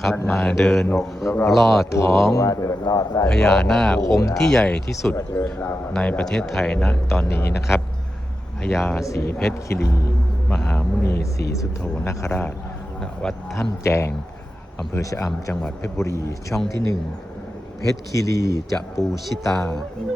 ครับมาเดินลอดท้องพญานาคองค์ที่ใหญ่ที่สุดในประเทศไทยนะตอนนี้นะครับพญาศรีเพชรคิรี มหามุนีศรีสุโธนาคราชณวัดถ้ำแจงอำเภอชะอำจังหวัดเพชรบุรีช่องที่หนึ่งเพชรคีรีจะปูชิตา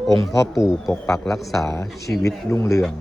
องค์พ่อปู่ปกปักรักษาชีวิตรุ่งเรือง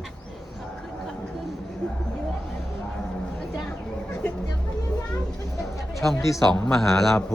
ช่องที่สองมหาลาโพ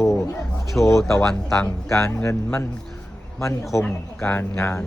โชตะวันตัง การเงินมั่นมั่นคง การงาน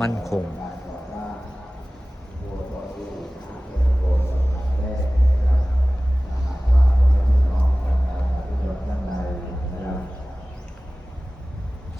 มั่นคง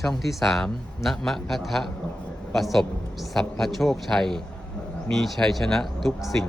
ช่องที่สามณมะพัทะประสบสัพพโชคชัย มีชัยชนะทุกสิ่ง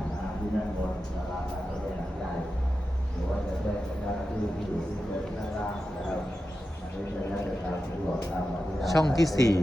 ช่องที่สี่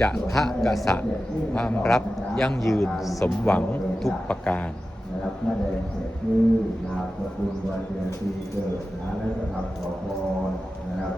จะพระกษัตริย์ ความรับยั่งยืนสมหวังทุกประการนะครับแม่แดงเสียชื่อนามสกุลวันเดือนปีเกิดนะและจะทำขอพรนะครับ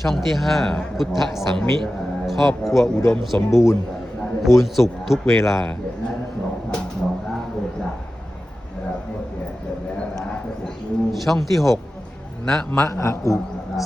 ช่องที่ 5 พุทธสังมิ ครอบครัวอุดมสมบูรณ์พูนสุขทุกเวลาเขียนหน้าสองทางสองด้านโดยจักนะครับเมื่อเขียนเสร็จแล้วนะก็เสร็จรูปช่องที่ 6ณมะอาอุ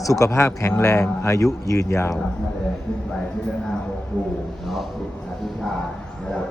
สุขภาพแข็งแรงอายุยืนยาวแม่แดงขึ้นไปที่ด้านหน้าองค์ปู่เนาะติดอธิษฐานนะครับ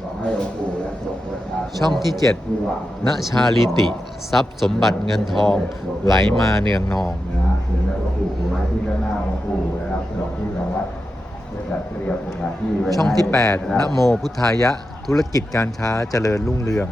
ขอให้องค์ปู่และทรงประทานช่องที่ที่หวัง7ณชาลิติ ทรัพย์สมบัติเงินทองไหลมาเนืองนองนะถึงแล้วก็ปู่ไว้ที่ด้านหน้าองค์ปู่นะครับสำหรับที่จังหวัดจะจัดเตรียมสถานที่ไว้ช่องที่ให้8นะโมพุทธายะ ธุรกิจการค้าเจริญรุ่งเรือง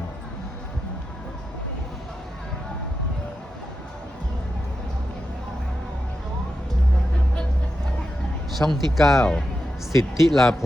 ช่องที่ 9 สิทธิลาโพ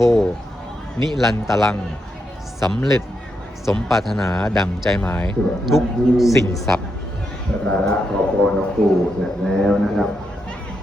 นิลันตลังสำเร็จสมปรารถนาดังใจหมายทุกสิ่งสับสการะขอพรหลวงปู่เสร็จแล้วนะครับ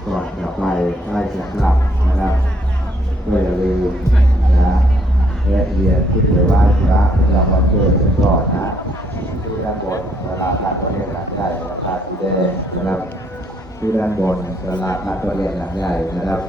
ก่อนจะไปใกล้จะกลับนะครับก็อย่าลืมนะแวะเวียนที่ไปไหว้พระประจำวันเกิดกันก่อนนะที่ด้านบนศาลาการประเรียนหลังใหญ่ราคาสีแดงนะครับที่ด้านบนศาลาการประเรียนหลังใหญ่นะครับ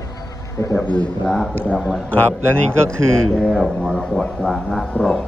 ก็จะมีพระประจำวันเกิดครับ และนี่ก็คือแก้วมรกตกลางหน้าปรก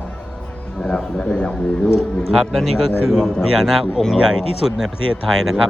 นะครับแล้วก็ยังมีรูปมีรูปครับและนี่ก็คือพญานาคองค์ใหญ่ที่สุดในประเทศไทยนะครับ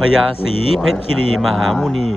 พญาศรีเพชรคีรีมหามุนี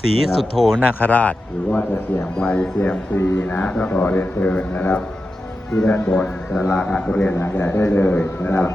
ศรีสุโธนาคราช หรือว่าจะเสี่ยงใบเสี่ยงซีนะก็ขอเรียนเชิญนะครับ ที่ด้านบนศาลาการประเรียนหลังใหญ่ได้เลยนะครับ